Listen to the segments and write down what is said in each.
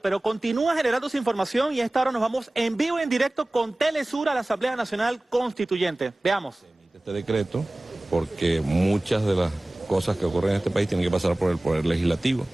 pero continúa generando su información y esta hora nos vamos en vivo y en directo con Telesur a la Asamblea Nacional Constituyente. Veamos. Este decreto porque muchas de las cosas que ocurren en este país tienen que pasar por el poder legislativo.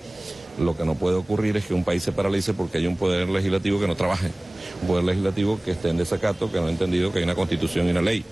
Lo que no puede ocurrir es que un país se paralice porque hay un poder legislativo que no trabaje, un poder legislativo que esté en desacato, que no ha entendido que hay una constitución y una ley.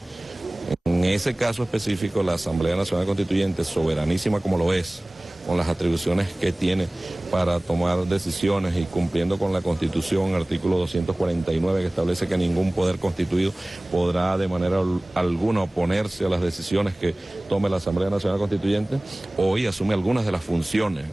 En ese caso específico, la Asamblea Nacional Constituyente, soberanísima como lo es, con las atribuciones que tiene para tomar decisiones y cumpliendo con la Constitución, artículo 249 que establece que ningún poder constituido podrá de manera alguna oponerse a las decisiones que tome la Asamblea Nacional Constituyente, hoy asume algunas de las funciones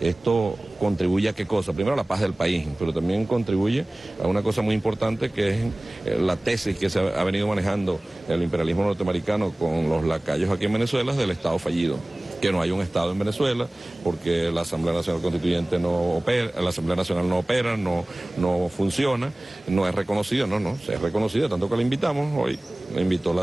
esto contribuye a qué cosa? Primero a la paz del país, pero también contribuye a una cosa muy importante que es eh, la tesis que se ha venido manejando el imperialismo norteamericano con los lacayos aquí en Venezuela del Estado fallido que no hay un Estado en Venezuela, porque la Asamblea Nacional Constituyente no opera, la Asamblea Nacional no opera, no, no funciona, no es reconocida, no, no, es reconocida, tanto que la invitamos hoy, la invitó la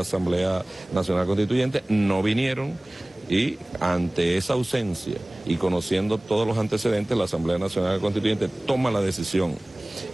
Asamblea Nacional Constituyente, no vinieron, y ante esa ausencia y conociendo todos los antecedentes, la Asamblea Nacional Constituyente toma la decisión.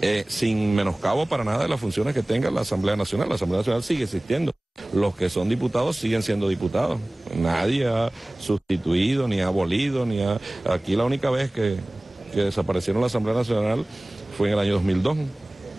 Eh, sin menoscabo para nada de las funciones que tenga la Asamblea Nacional. La Asamblea Nacional sigue existiendo. Los que son diputados siguen siendo diputados. Nadie ha sustituido, ni ha abolido, ni ha... Aquí la única vez que, que desaparecieron la Asamblea Nacional fue en el año 2002.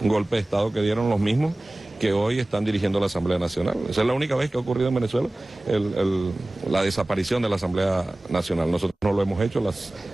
Un golpe de Estado que dieron los mismos que hoy están dirigiendo la Asamblea Nacional. Esa es la única vez que ha ocurrido en Venezuela la desaparición de la Asamblea Nacional. Nosotros no lo hemos hecho,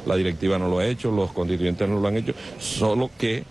la directiva no lo ha hecho, los constituyentes no lo han hecho, solo que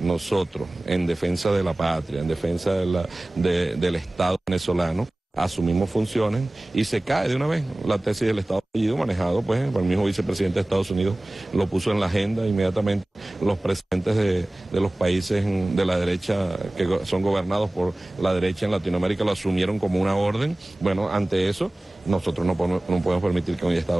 nosotros, en defensa de la patria, en defensa del Estado venezolano, asumimos funciones y se cae de una vez la tesis del Estado fallido manejado pues por el mismo vicepresidente de Estados Unidos lo puso en la agenda inmediatamente los presidentes de, los países de la derecha que son gobernados por la derecha en Latinoamérica lo asumieron como una orden bueno ante eso nosotros no podemos, permitir que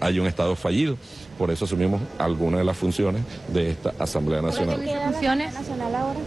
haya un Estado fallido por eso asumimos algunas de las funciones de esta Asamblea Nacional. ¿Qué funciones nacional ahora?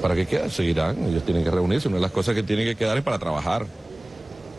¿Para qué queda? Seguirán, ellos tienen que reunirse, una de las cosas que tienen que quedar es para trabajar.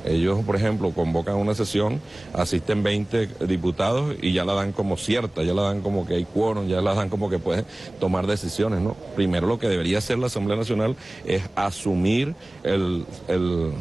Ellos, por ejemplo, convocan una sesión, asisten 20 diputados y ya la dan como cierta, ya la dan como que hay quórum, ya la dan como que pueden tomar decisiones, ¿no? Primero lo que debería hacer la Asamblea Nacional es asumir el, el,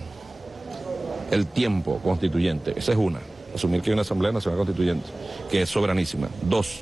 tiempo constituyente. Esa es una, asumir que hay una Asamblea Nacional Constituyente, que es soberanísima. Dos,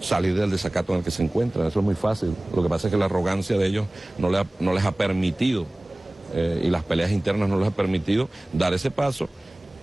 salir del desacato en el que se encuentran. Eso es muy fácil. Lo que pasa es que la arrogancia de ellos no, no les ha permitido eh, y las peleas internas no les ha permitido dar ese paso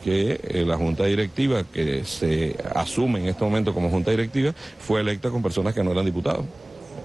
que eh, la Junta Directiva, que se asume en este momento como Junta Directiva, fue electa con personas que no eran diputados.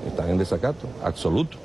Están en desacato absoluto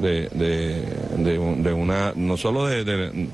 de, de, una, no solo de,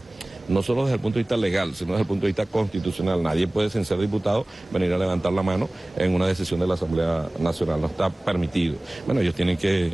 no solo desde el punto de vista legal, sino desde el punto de vista constitucional. Nadie puede, sin ser diputado, venir a levantar la mano en una decisión de la Asamblea Nacional. No está permitido. Bueno, ellos tienen que,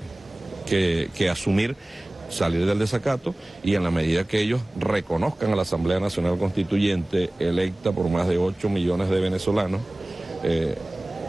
que, que asumir salir del desacato y en la medida que ellos reconozcan a la Asamblea Nacional Constituyente electa por más de 8 millones de venezolanos, eh,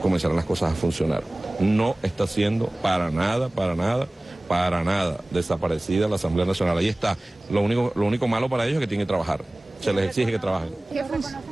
comenzarán las cosas a funcionar. No está siendo para nada, para nada, para nada desaparecida la Asamblea Nacional. Ahí está. Lo único, lo único malo para ellos es que tienen que trabajar. Se les exige que trabajen. ¿Qué funciones?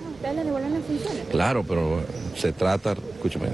Claro, pero se trata, escúchame,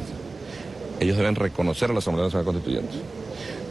ellos deben reconocer a la Asamblea Nacional Constituyente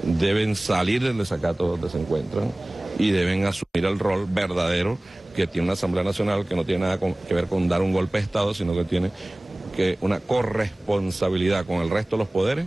deben salir del desacato donde se encuentran y deben asumir el rol verdadero que tiene una Asamblea Nacional que no tiene nada que ver con dar un golpe de Estado, sino que tiene que una corresponsabilidad con el resto de los poderes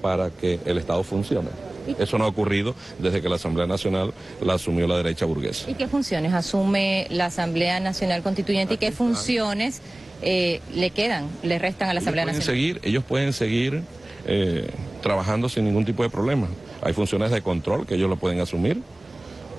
para que el Estado funcione. Eso no ha ocurrido desde que la Asamblea Nacional la asumió la derecha burguesa. ¿Y qué funciones asume la Asamblea Nacional Constituyente y qué funciones eh, le quedan, le restan a la Asamblea Nacional? Seguir, ellos pueden seguir eh, trabajando sin ningún tipo de problema. Hay funciones de control que ellos lo pueden asumir,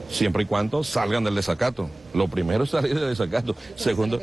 siempre y cuando salgan del desacato. Lo primero es salir del desacato. Segundo,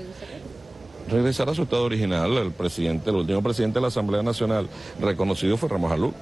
regresar a su estado original. El presidente, el último presidente de la Asamblea Nacional reconocido fue Ramos Alú.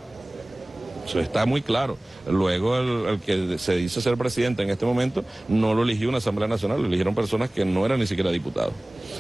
Eso está muy claro. Luego el, que se dice ser presidente en este momento no lo eligió una Asamblea Nacional, lo eligieron personas que no eran ni siquiera diputados.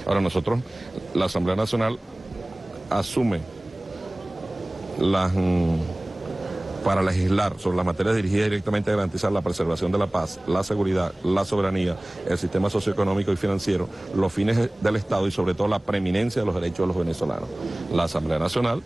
Ahora nosotros, la Asamblea Nacional asume las, mm, para legislar sobre las materias dirigidas directamente a garantizar la preservación de la paz, la seguridad, la soberanía, el sistema socioeconómico y financiero, los fines del Estado y sobre todo la preeminencia de los derechos de los venezolanos. La Asamblea Nacional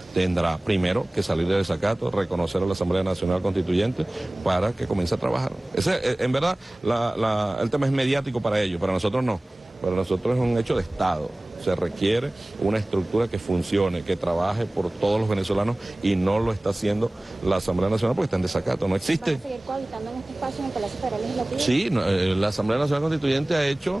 tendrá primero que salir del desacato, reconocer a la Asamblea Nacional Constituyente para que comience a trabajar. Ese, eh, en verdad, el tema es mediático para ellos, para nosotros no. Para nosotros es un hecho de Estado se requiere una estructura que funcione, que trabaje por todos los venezolanos y no lo está haciendo la Asamblea Nacional porque está en desacato, no existe. ¿Va a seguir cohabitando en este espacio en el Palacio Federal Legislativo? Sí, eh, la Asamblea Nacional Constituyente ha hecho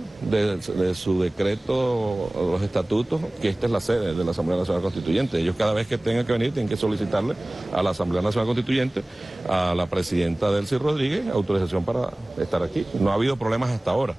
de, su decreto los estatutos que esta es la sede de la Asamblea Nacional Constituyente. Ellos cada vez que tengan que venir tienen que solicitarle a la Asamblea Nacional Constituyente, a la presidenta Delcy Rodríguez, autorización para estar aquí. No ha habido problemas hasta ahora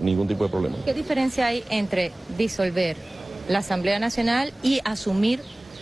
ningún tipo de problema. ¿Qué diferencia hay entre disolver la Asamblea Nacional y asumir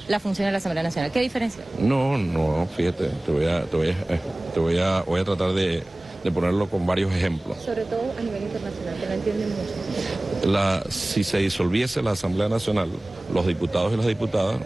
la función de la Asamblea Nacional? ¿Qué diferencia? No, no, fíjate, te voy a, te voy a, eh, te voy a, voy a tratar de, de, ponerlo con varios ejemplos. Sobre todo a nivel internacional, que no entienden mucho. La, si se disolviese la Asamblea Nacional, los diputados y las diputadas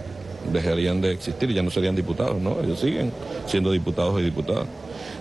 dejarían de existir, ya no serían diputados, ¿no? Ellos siguen siendo diputados y diputadas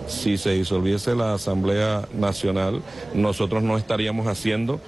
si se disolviese la Asamblea Nacional, nosotros no estaríamos haciendo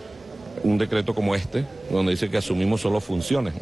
un decreto como este, donde dice que asumimos solo funciones.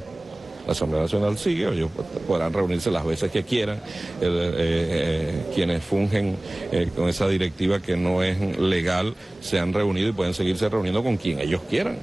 La Asamblea Nacional sigue, ellos podrán reunirse las veces que quieran, eh, eh, quienes fungen eh, con esa directiva que no es legal se han reunido y pueden seguirse reuniendo con quien ellos quieran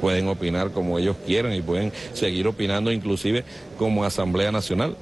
pueden opinar como ellos quieran y pueden seguir opinando inclusive como Asamblea Nacional.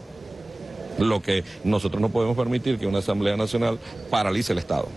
Lo que nosotros no podemos permitir que una Asamblea Nacional paralice el Estado.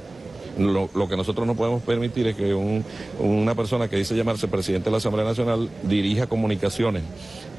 Lo, que nosotros no podemos permitir es que una persona que dice llamarse presidente de la Asamblea Nacional dirija comunicaciones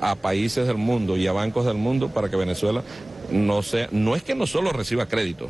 a países del mundo y a bancos del mundo para que Venezuela no sea, no es que no solo reciba crédito,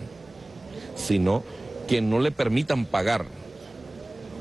sino que no le permitan pagar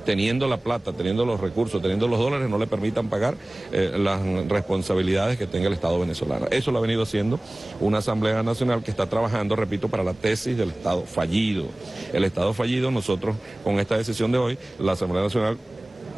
teniendo la plata, teniendo los recursos, teniendo los dólares, no le permitan pagar eh, las responsabilidades que tenga el Estado venezolano. Eso lo ha venido haciendo una Asamblea Nacional que está trabajando, repito, para la tesis del Estado fallido. El Estado fallido, nosotros con esta decisión de hoy, la Asamblea Nacional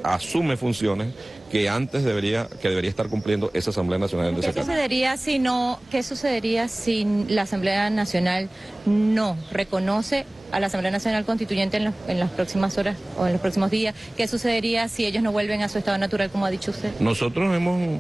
asume funciones que antes debería que debería estar cumpliendo esa Asamblea Nacional ¿Qué sucedería si no qué sucedería si la Asamblea Nacional no reconoce a la Asamblea Nacional Constituyente en, las próximas horas o en los próximos días? ¿Qué sucedería si ellos no vuelven a su estado natural, como ha dicho usted? Nosotros hemos,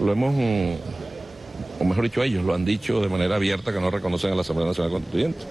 lo hemos, o mejor dicho, ellos lo han dicho de manera abierta que no reconocen a la Asamblea Nacional Constituyente.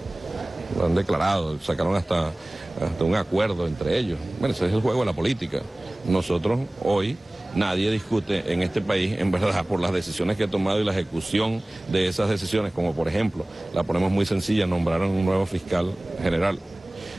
Lo han declarado, sacaron hasta, hasta un acuerdo entre ellos. Bueno, ese es el juego de la política. Nosotros hoy nadie discute en este país, en verdad, por las decisiones que ha tomado y la ejecución de esas decisiones, como por ejemplo, la ponemos muy sencilla, nombraron un nuevo fiscal general,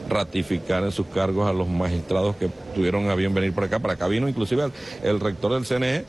ratificar en sus cargos a los magistrados que tuvieron a bien venir por acá. Para acá vino inclusive el rector del CNE,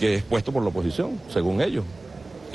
que es puesto por la oposición, según ellos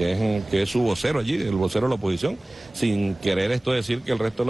que es, que es su vocero allí, el vocero de la oposición, sin querer esto decir que el resto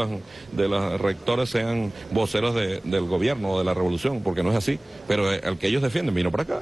de los, rectores sean voceros del gobierno o de la revolución, porque no es así, pero el que ellos defienden vino para acá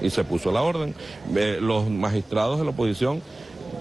y se puso la orden. los magistrados de la oposición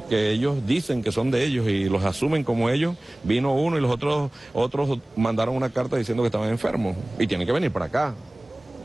que ellos dicen que son de ellos y los asumen como ellos, vino uno y los otros, otros mandaron una carta diciendo que estaban enfermos y tienen que venir para acá.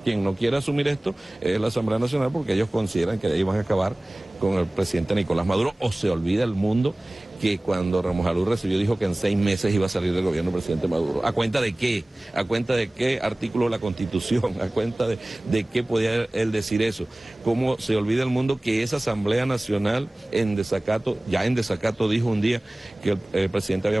Quien no quiere asumir esto es la Asamblea Nacional porque ellos consideran que ahí van a acabar con el presidente Nicolás Maduro o se olvida el mundo que cuando Ramos Alú recibió dijo que en seis meses iba a salir del gobierno el presidente Maduro. ¿A cuenta de qué? ¿A cuenta de qué artículo de la Constitución? ¿A cuenta de, de qué podía él decir eso? ¿Cómo se olvida el mundo que esa Asamblea Nacional en desacato, ya en desacato dijo un día que el, presidente había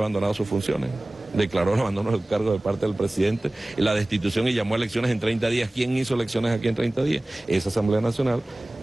abandonado sus funciones? declaró el abandono del cargo de parte del presidente, la destitución y llamó a elecciones en 30 días. ¿Quién hizo elecciones aquí en 30 días? Esa Asamblea Nacional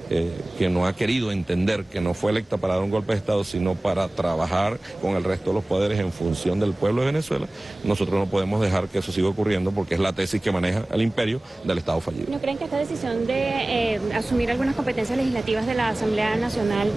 eh, que no ha querido entender que no fue electa para dar un golpe de Estado, sino para trabajar con el resto de los poderes en función del pueblo de Venezuela, nosotros no podemos dejar que eso siga ocurriendo porque es la tesis que maneja el imperio del Estado fallido. ¿No creen que esta decisión de eh, asumir algunas competencias legislativas de la Asamblea Nacional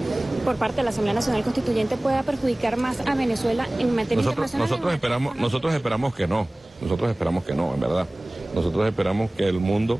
por parte de la Asamblea Nacional Constituyente pueda perjudicar más a Venezuela en materia nosotros? Nosotros esperamos, nosotros esperamos que no, nosotros esperamos que no, en verdad. Nosotros esperamos que el mundo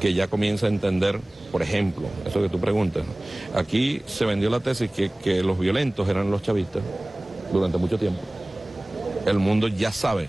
que ya comienza a entender, por ejemplo, eso que tú preguntas. Aquí se vendió la tesis que, que los violentos eran los chavistas durante mucho tiempo. El mundo ya sabe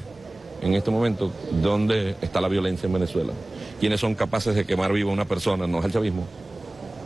en este momento dónde está la violencia en Venezuela. Quienes son capaces de quemar viva una persona, no es el chavismo,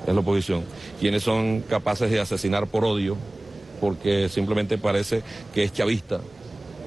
es la oposición. Quienes son capaces de asesinar por odio, porque simplemente parece que es chavista,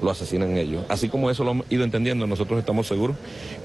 lo asesinan ellos. Así como eso lo hemos ido entendiendo, nosotros estamos seguros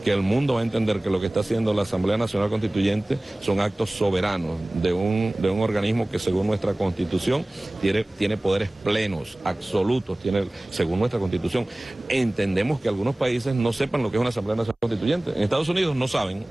que el mundo va a entender que lo que está haciendo la Asamblea Nacional Constituyente son actos soberanos de un, de un organismo que según nuestra constitución tiene, tiene poderes plenos, absolutos, tiene, según nuestra constitución. Entendemos que algunos países no sepan lo que es una Asamblea Nacional Constituyente. En Estados Unidos no saben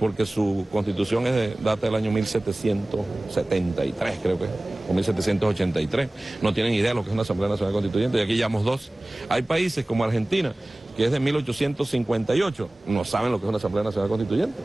porque su constitución es de data del año 1773, creo que, o 1783. No tienen idea de lo que es una Asamblea Nacional Constituyente, y aquí llevamos dos. Hay países como Argentina, que es de 1858, no saben lo que es una Asamblea Nacional Constituyente.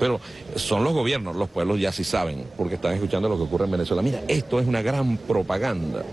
Pero son los gobiernos, los pueblos ya sí saben, porque están escuchando lo que ocurre en Venezuela. Mira, esto es una gran propaganda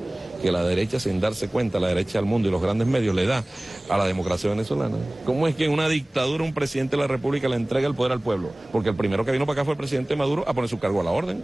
que la derecha, sin darse cuenta, la derecha del mundo y los grandes medios le da a la democracia venezolana. ¿Cómo es que en una dictadura un presidente de la República le entrega el poder al pueblo? Porque el primero que vino para acá fue el presidente Maduro a poner su cargo a la orden.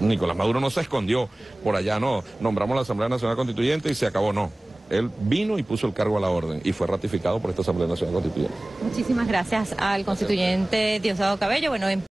Nicolás Maduro no se escondió por allá, no. Nombramos la Asamblea Nacional Constituyente y se acabó, no. Él vino y puso el cargo a la orden y fue ratificado por esta Asamblea Nacional Constituyente. Muchísimas gracias al constituyente Diosdado Cabello. Bueno, en